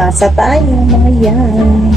Masa tayo, mga yan.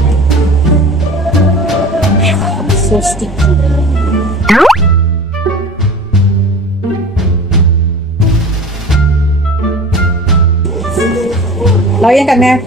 So sticky. Lagyan ka na.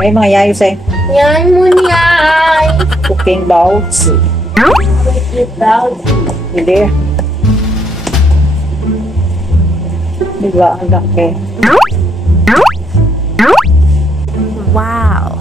Ay, mga yayo sa'yo. Yan mo niyay. Cooking bowls. Ikaw. Hindi. Diba? Ang laki. Wow.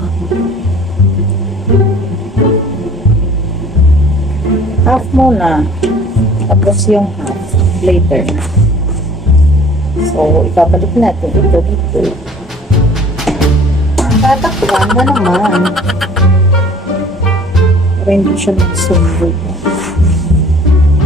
Half muna. Tapos yung half later. So, ibabalik natin ito dito. Tatakpan na naman. Para hindi siya magsundo.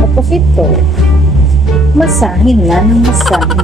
Tapos ito, masahin na ng masahin.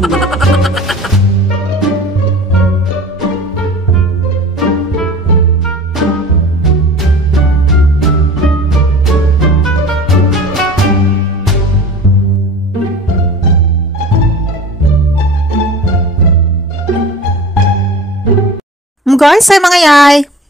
Guys, ay mga yay.